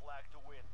flag to win.